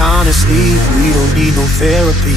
honestly, we don't need no therapy.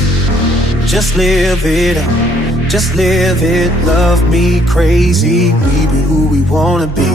Just live it up, just live it. Love me crazy, we be who we wanna be.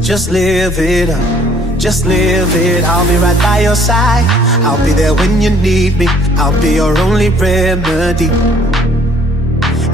Just live it up, just live it. I'll be right by your side. I'll be there when you need me. I'll be your only remedy.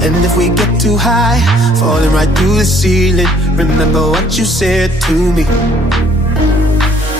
And if we get too high, falling right through the ceiling, remember what you said to me.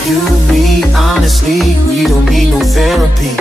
You, me, honestly, we don't need no therapy.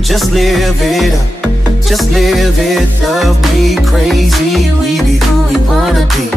Just live it up, just live it. Love me crazy, we be who we wanna be.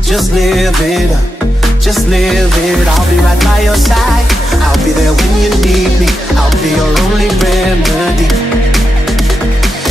Just live it up, just live it. I'll be right by your side. I'll be there when you need me. I'll be your only remedy.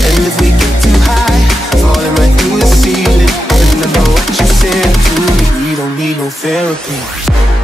And if we get too high, falling right through the ceiling, remember what you said to me. We don't need no therapy.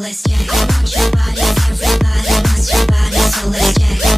Let's check. Want your body, everybody wants your body, so let's check.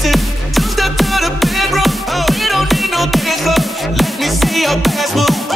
Two step to the bedroom. Oh, we don't need no dance floor. Let me see your best move.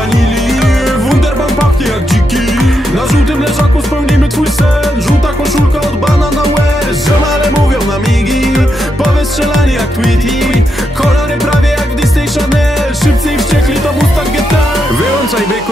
Wanilii Wunderbaum pachnie jak dziki. Na żółtym leżaku spełnimy twój sen. Żółta koszulka od banana łez. Ziomale mówią na migi. Powiedz strzelani jak Tweety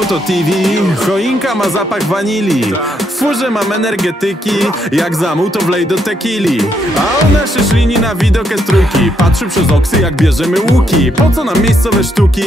to TV Choinka ma zapach wanilii W furze mam energetyki. Jak zamół to wlej do tequili. A ona szyszlini na widok trójki Patrzy przez oksy jak bierzemy łuki. Po co nam miejscowe sztuki?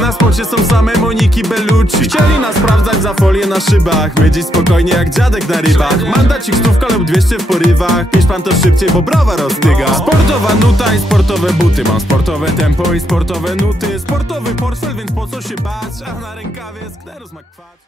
Na spocie są same Moniki Bellucci. Chcieli nas sprawdzać za folię na szybach. My dziś spokojnie jak dziadek na rybach. Mandacik stówka lub 200 w porywach. Pisz pan to szybciej, bo brawa roztyga Sportowa nuta i sportowe buty. Mam sportowe tempo i sportowe nuty. Sportowy portfel, więc po co się bać? A na rękawie sknerus McKwacz